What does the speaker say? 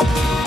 Bye.